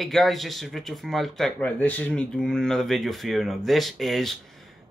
Hey guys, this is Richard from Tech. Right, this is me doing another video for you now. This is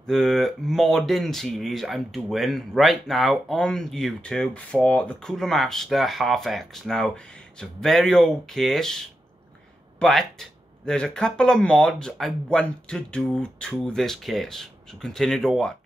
the modding series I'm doing right now on YouTube for the Cooler Master HAF X. Now, it's a very old case, but there's a couple of mods I want to do to this case. So continue to watch.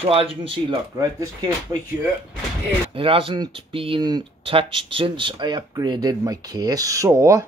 So as you can see, look, right, this case by here, it, hasn't been touched since I upgraded my case, so,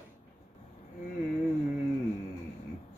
mm,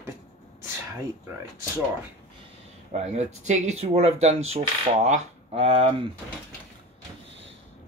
bit tight, right, so, right, I'm going to take you through what I've done so far. Um,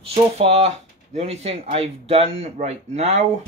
so far, the only thing I've done right now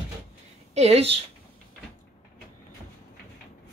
is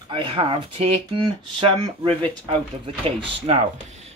I have taken some rivets out of the case. Now,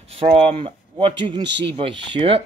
from what you can see by here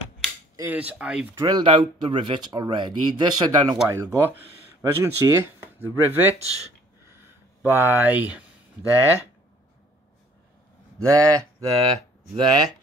is I've drilled out the rivets already. This I done a while ago. But as you can see, the rivets by there, there, there, there,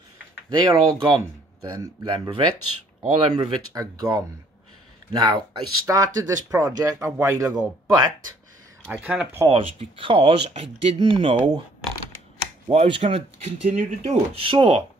they are all gone. Then them rivets, all them rivets are gone. Now, I started this project a while ago, but I kind of paused because I didn't know what I was going to continue to do. So,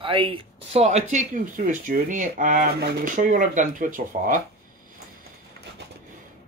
I thought I'd take you through this journey. Um, I'm going to show you what I've done to it so far.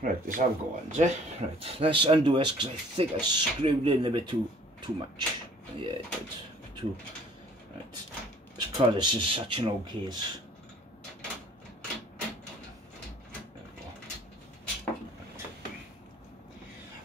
Right, this how it goes, eh? Right, let's undo this because I think I screwed in a bit too too much. Yeah, it did. Too. Right. It's because this is such an old case.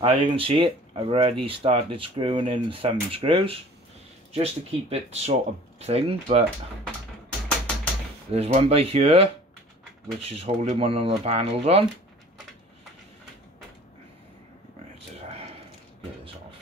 As you can see, I've already started screwing in thumb screws just to keep it sort of thing, but there's one by here which is holding one of the panels on. Get this off.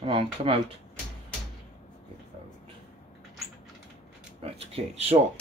Come on, come out. out. Right, okay, so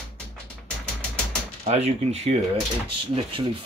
as you can hear, it's literally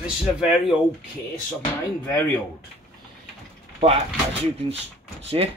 this is a very old case of mine, very old. But as you can see,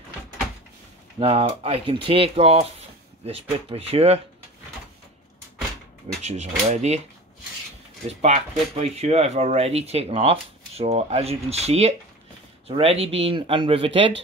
now I can take off this bit by here, which is already, this back bit by here I've already taken off. So as you can see it, it's already been unriveted.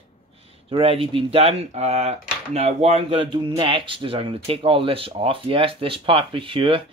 It's already been done. Uh, now what I'm going to do next is I'm going to take all this off. Yes, this part by here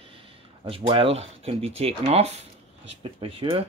as well can be taken off this bit by here.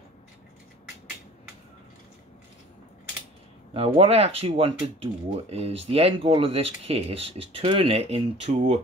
Now what I actually want to do is the end goal of this case is turn it into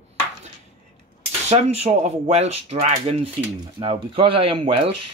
some sort of a Welsh dragon theme. Now because I am Welsh,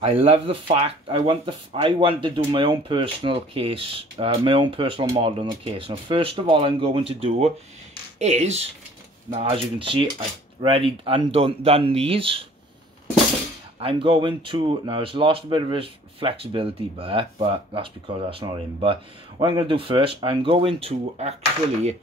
I love the fact I want the I want to do my own personal case, uh, my own personal model on the case. Now first of all I'm going to do is now as you can see I've already undone done these I'm going to, now it's lost a bit of his flexibility there, but that's because that's not in. But what I'm going to do first, I'm going to actually,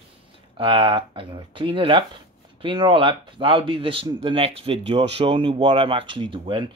uh, I'm going to clean it up, clean it all up. That'll be this the next video showing you what I'm actually doing.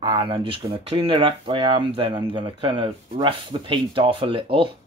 And I'm just going to clean it up I am, then I'm going to kind of rough the paint off a little.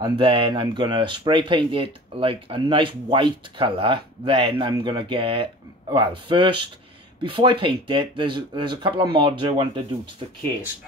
And then I'm going to spray paint it like a nice white colour. Then I'm going to get, well, first before I paint it, there's there's a couple of mods I want to do to the case.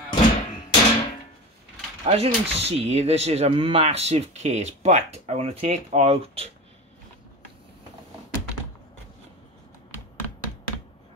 As you can see, this is a massive case, but I want to take out...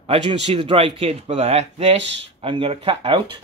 As you can see the drive cage by there, this I'm going to cut out.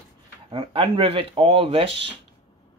and unrivet all this.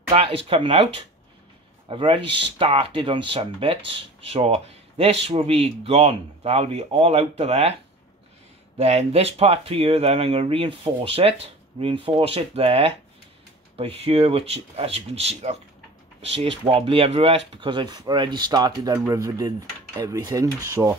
That is coming out. I've already started on some bits, so this will be gone. That'll be all out of there. Then this part here, then I'm going to reinforce it. Reinforce it there. By here, which, as you can see, look, see it's wobbly everywhere because I've already started and riveted everything. So,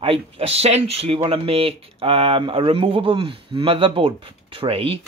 I essentially want to make um, a removable motherboard tray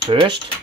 first.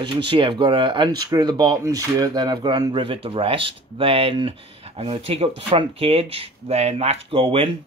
As you can see, I've got to unscrew the bottoms here, then I've got to unrivet the rest. Then I'm going to take out the front cage, then that's going.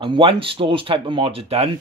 And once those type of mods are done,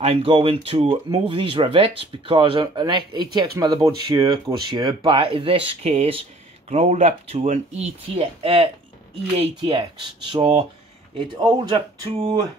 I'm going to move these rivets because an ATX motherboard here goes here, but in this case, can hold up to an ET, uh, EATX. So it holds up to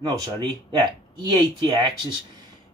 no sorry, yeah, EATX is,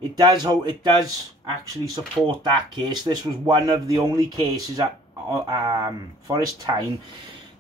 it does, hold, it does actually support that case. This was one of the only cases at, uh, um, for its time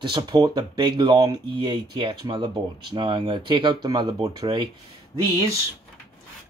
to support the big long EATX motherboards. Now I'm going to take out the motherboard tray. These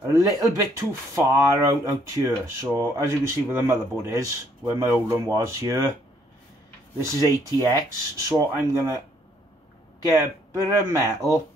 are a little bit too far out, out here. So as you can see where the motherboard is, where my old one was here. This is ATX. So I'm going to get a bit of metal,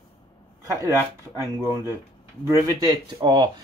cut it up, and going to rivet it or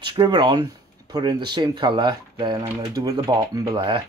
screw it on, put it in the same colour. Then I'm going to do it at the bottom below.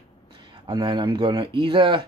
And then I'm going to either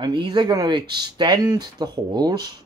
I'm either going to extend the holes.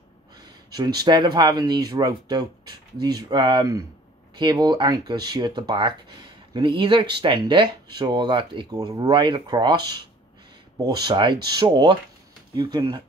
So instead of having these routed out, these um, cable anchors here at the back, I'm going to either extend it so that it goes right across both sides. So you can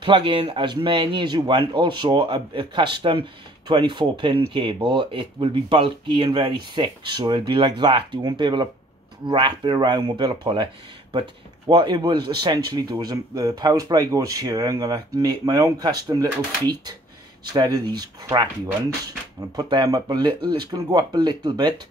plug in as many as you want. Also a, a custom 24 pin cable. It will be bulky and very thick. So it'll be like that. You won't be able to wrap it around, won't be able to pull it. But what it will essentially do is um, the power supply goes here. I'm to make my own custom little feet instead of these crappy ones. I'm to put them up a little. It's to go up a little bit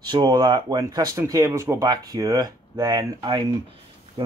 so that when custom cables go back here, then I'm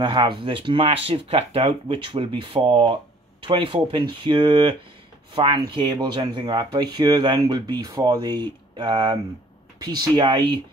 to have this massive cutout which will be for 24 pin here, fan cables, anything like that. But here then will be for the um, PCI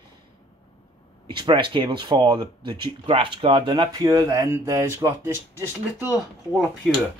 express cables for the, the graphics card. Then up here then there's got this, this little hole up here.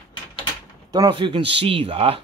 Don't know if you can see that.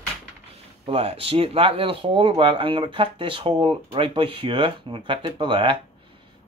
But there, see that little hole? Well, I'm going to cut this hole right by here. I'm going to cut it by there.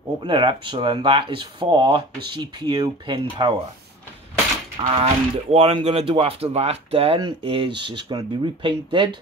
Open it up so then that is for the CPU pin power. And what I'm going to do after that then is it's going to be repainted.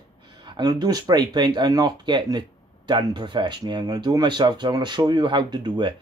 I'm going to do spray paint. I'm not getting it done professionally. I'm going to do it myself because I want to show you how to do it.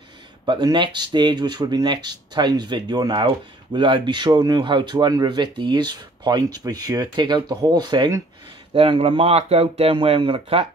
But the next stage, which will be next time's video now, will I'll be showing you how to unrivet these points by here, take out the whole thing. Then I'm going to mark out then where I'm going to cut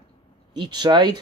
each side.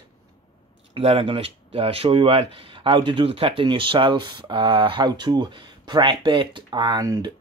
Then I'm going to uh, show you how, how to do the cutting yourself, uh, how to prep it, and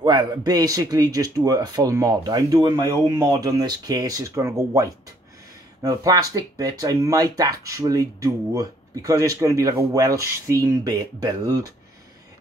well, basically just do a, full mod. I'm doing my own mod on this case. It's going to go white. Now the plastic bits I might actually do, because it's going to be like a Welsh theme build,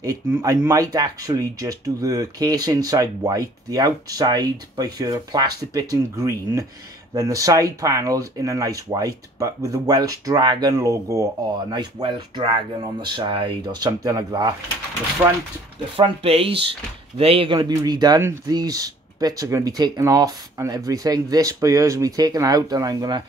it I might actually just do the case inside white, the outside by here plastic bit in green, then the side panels in a nice white, but with the Welsh Dragon logo or a nice Welsh Dragon on the side or something like that. The front, the front bays, they are going to be redone. These bits are going to be taken off and everything. This here is going to be taken out and I'm going to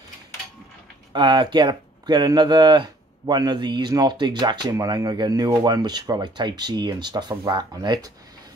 uh, get a, get another one of these, not the exact same one. I'm going to get a newer one which has got like Type C and stuff like that on it.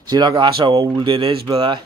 See, look, that's how old it is, brother.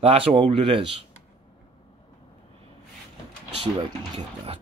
That's how old it is. Let's see if I can get that.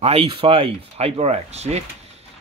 i5 HyperX, see?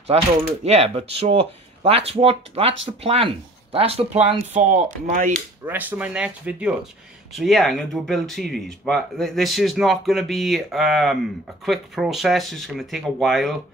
That's all, yeah, but so that's what, that's the plan. That's the plan for my rest of my next videos. So yeah, I'm going to do a build series, but th this is not going to be um, a quick process. It's going to take a while.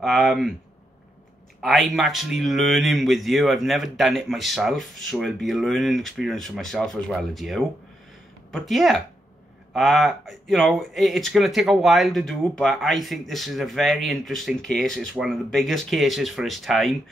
Um, I'm actually learning with you. I've never done it myself, so it'll be a learning experience for myself as well as you. But yeah, uh, you know, it, it's going to take a while to do, but I think this is a very interesting case. It's one of the biggest cases for its time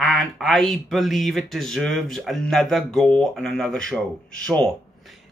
and I believe it deserves another go and another show. So,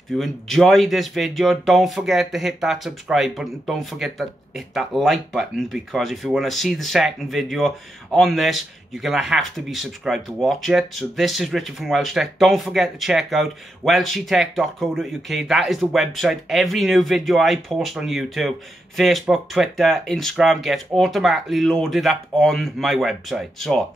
if you enjoyed this video, don't forget to hit that subscribe button. Don't forget to hit that like button because if you want to see the second video on this, you're going to have to be subscribed to watch it. So this is Richard from Welsh Tech. Don't forget to check out welshytech.co.uk. That is the website. Every new video I post on YouTube, Facebook, Twitter, Instagram gets automatically loaded up on my website. So,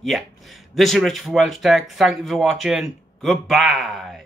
yeah. This is Richard from Welsh Tech. Thank you for watching. Goodbye.